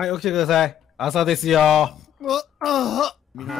はい、起きてください。朝ですよ。ああみんな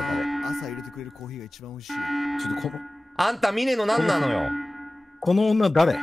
朝入れてくれるコーヒーが一番美味しいちょっとこの、あんたミネの何なのよこの女誰？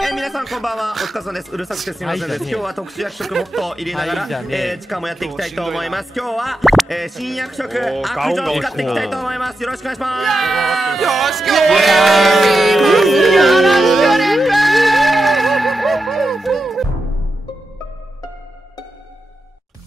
えー、皆さんこんばんは。お疲れ様です。うるさくてすみませんです。今日は特殊役職もっと入れながら、えー、時間もやっていきたいと思います。今日は、えー、新役職悪女を使っていきたいと思います。よろしくお願いします。よろしく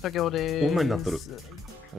竹雄です。女になっとる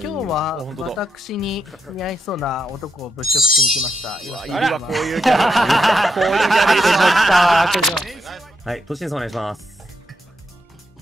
今日は私に似合いそうな男を物色しに来ました。いるわ。こういうキャラこういうキャラいるはいトシンさんお願いします。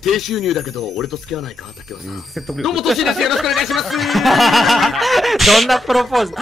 低収入だけど俺と付き合わないか？竹雄さん、どうもトシです。よろしくお願いします。どんなプロポーズ？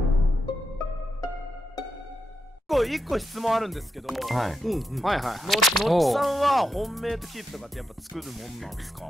個一個質問あるんですけどはい。うんうん。はいはいののっちさんは本命とキープとかってやっぱ作るもんなんですか？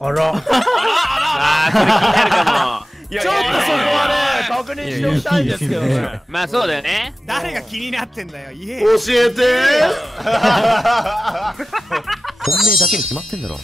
あら。あー、それ気になるかちょっとそこはね確認しておきたいんですけど。まあそうだよね。誰が気になってんだよ教えて本命だけに決まってんだろ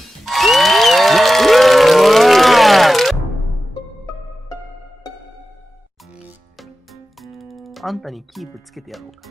あんたにキープつけてやろうか。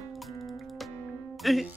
え？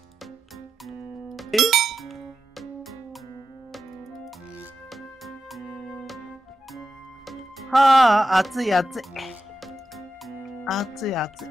はあ、熱い熱い。熱い熱い。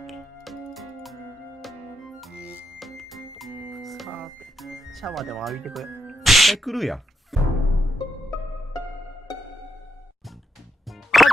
さて、シャワーでも浴びてこよう。絶対来るやん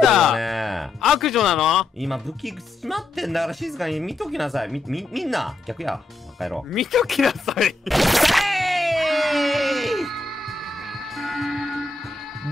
だ悪女なの？今武器閉まってんだから静かに見ときなさい。みみみんな逆や。帰ろう。見ときなさい。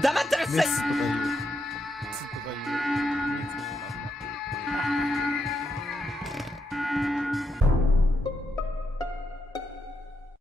黙ってらっしゃい！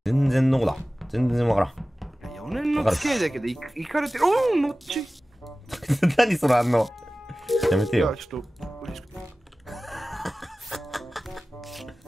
全然どこだ。全然わからん。4年の付き合いだけどい行かれておおのっち。い 何その反応やめてよ。やちょっと嬉しくて。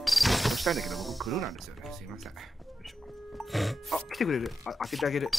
押したいんだけど僕クルーなんですよね。すいません。よいしょ。あ来てくれる。あ開けてあげる。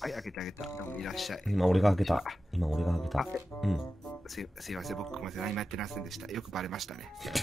はい開けてあげた。どうもいらっしゃい。今俺が開けた。今。俺が開けあたえうん。すいすいません。僕ごめんなさい何もやってませんでした。よくバレましたね。すいませ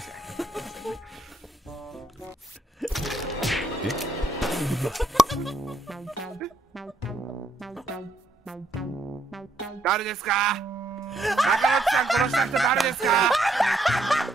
ん。誰ですか？中野さん殺した人誰ですか？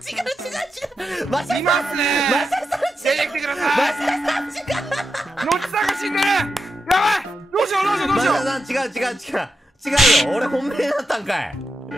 違う違う違う。マいますね。出てきてください。マジか野地さんが死んでる。やばい。どうしようどうしようどうしよう。マサさん違う違う違う。違うよ。俺本命だったんかい。どう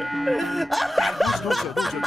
しようどうしようどうしよう。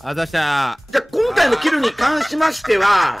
あざした。じゃあ今回のキルに関しましては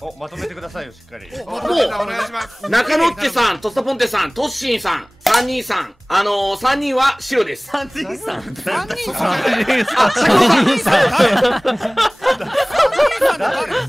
おまとめてくださいよしっかり。おお願いします。中野っちさんトスタポンテさんトッシンさん3人さん。あのー、3人は白です。三人さん。三人さん。どういうさん。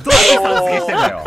付けしてん。だよ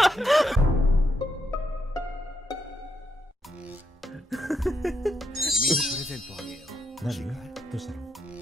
君にプレゼントあげよう何どうしたの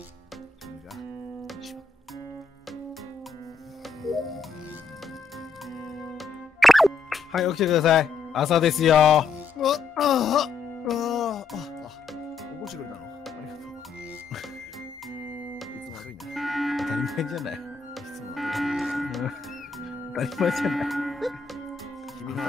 はい、起きてください。朝ですよ。あああああ起こしてくれたのありがとういつも悪いな当たり前じゃない。いつも悪い当たり前じゃない。君が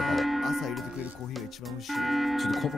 朝入れてくれるコーヒーが一番美味しいちょっとこの、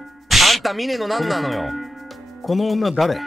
あんたミネの何なのよこの女誰？い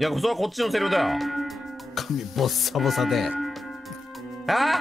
やそれはこっちのセリフだよ髪ボッサボサで。あ？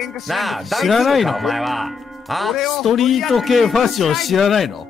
喧嘩しなあ知らないのお前は。あストリート系ファッション知らないの？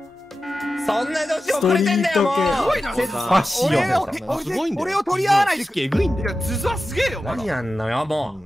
そんな年遅れてんだよもストうリート系ファッシ俺をョン。すごいんだよ。俺を取り合わないでえぐいんだよ。いやズズはすげえよ何やんのよもう。み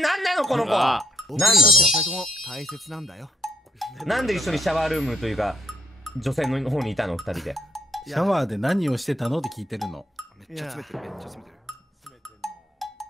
んな何なのこの子何なの？大切なんだよ。なんで一緒にシャワールームというか女性の方にいたの二人で？シャワーで何をしてたのって聞いてるの。めっちゃ詰めてるめっちゃ詰めてる。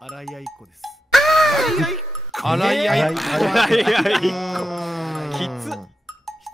洗い屋一個です。い洗い合い洗い屋一きつ。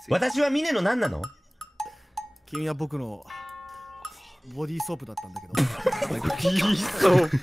私は峰の何なの？君は僕のボディーソープだったんだけど。ボディーソープ。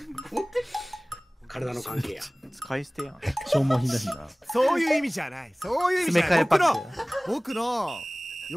体の関係や。使い捨てやん。消耗品だしな。そういう意味じゃない。そういう意味じゃない。僕の僕の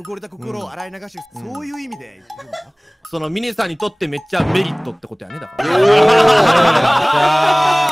汚れた心を洗い流し、うん、そういう意味で。言ってるんだ、うん、そのミネさんにとってめっちゃメリットってことやねだか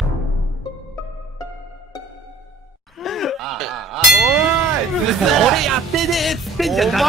ら。俺やってねえっつってんじゃん。お前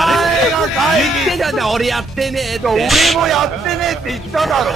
が言ってたんだ。俺やってねえって。俺もやってねえって言っただろ。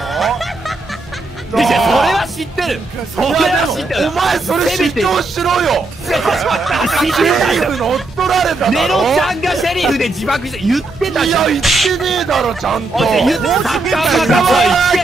それは知ってる。それは知ってる。お前それ主張しろよシェリフ乗っ取られたネロちゃんがシェリフで自爆して言ってたじゃん。いや言ってねえだろちゃんと。言ってたじゃん。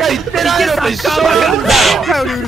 言ってないのと一緒なんだよ言っ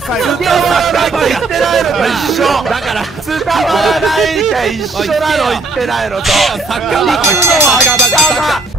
てないのと一緒だから伝わらないか一緒なの言ってないのと言うのは貴様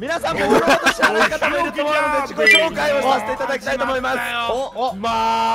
皆さんも俺のこと知らない方もいると思うので自己紹介をさせていただきたいと思います。おおま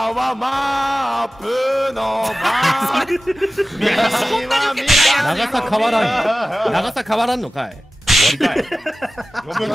あはマープのマー右は未来長さ変わらん長さ変わらんのかい終や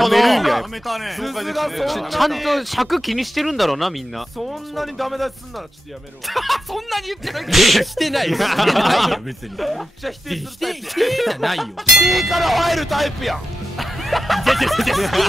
めるんやたねちゃんと尺気にしてるんだろうなみんなそんなにダメ出しすんならちょっとやめるわそんなに言ってないけどしてないしてないよ別にめっちゃ否定するタイプ否定じゃないよ否定から入るタイプやんい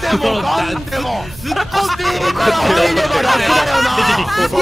でもでもっとんでいら入れば楽だよなでも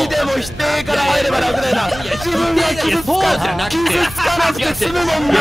いも否定から入れば楽だよな自分が傷つ傷つかなくて済むもんな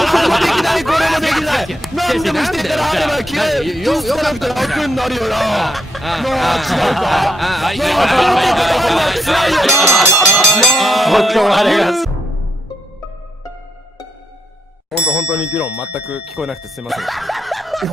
これもできないもいられば気がかくよなまあ違うございます本当本当に議論全く聞こえなくてすみません。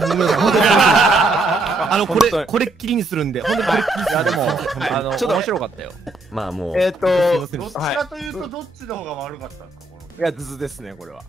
あのこれこれっきりにするんで、本当にで。いやでもあのちょっと面白かったよ。まあもうえっとどちらというとどっちの方が悪かったんですか？いやずずですねこれは。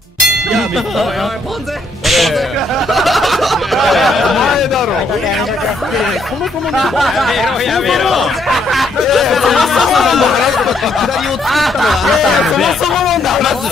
いやみっちゃやばいポンゼ。お前だろ。このこのやめろやめろ。そもそもな。そもなんだまず。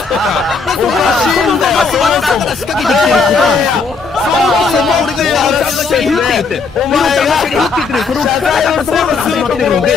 ロが仕掛けてきてるこてなんで。それを俺がやるちゃんって言って、お前が言って言って、それを謝罪をすると始まってるんで、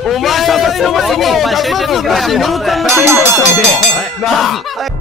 お前がその場所に、まずまずノーカンが言ったんで、まず。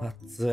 熱い。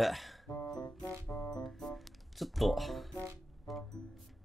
ちょっと、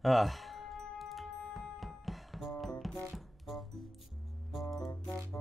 ああ。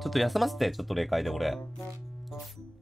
ちょっと休ませて、ちょっと例会で俺。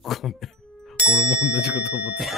ごめん。俺も同じこと思ってた。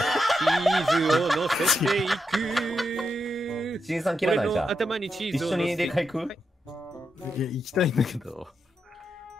チーズを乗せていく。新さん切らないじゃん。頭にチーズを一緒にでかいく、はい、いや、行きたいんだけど。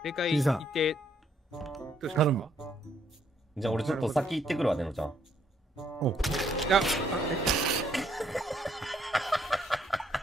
でかい行って。頼むじゃあ俺ちょっと先行ってくるわ、ねのちゃん。おう。あ、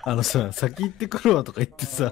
あのさ、先行ってくるわとか言ってさ。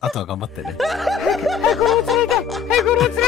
あとは頑張ってね。早く、れ早く、連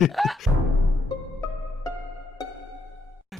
れ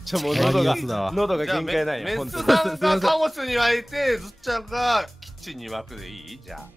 ちょ、もう喉が、喉が限界ないよ。メンツさんがカオスに沸いて、ずっちゃんがキッチンに沸くでいいじゃあ。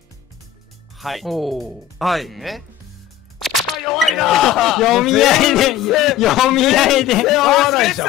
はい。おはい。ね。うん弱いな。読み合いで読み合いで。合わない。し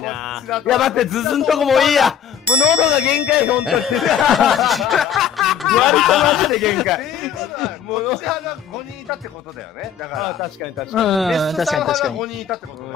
な。いや待ってズズンとこもいいや。もう喉が限界本当に。割とマジで限界。もうこっち派が5人いたってことだよね。だから。あ確かに確うかに。ん、確かに確か5に。人いたってことだよ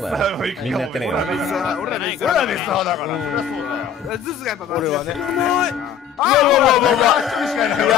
そうだよみんなやってないから俺ら別派俺ら別派だから。そりゃそうだよズズがやっぱ俺はねうまいああもうもうもうもう一人しかいないわ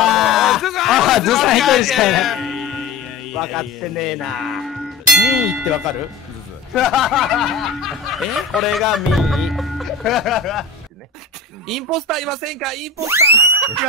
ズズあ、ずさん一人しかいない。分かってねえな民意ってわかるえこれが民意インポスターいませんか？インポスタ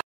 ー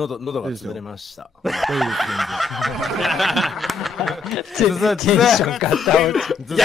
喉喉が潰れました。テンションが倒れいや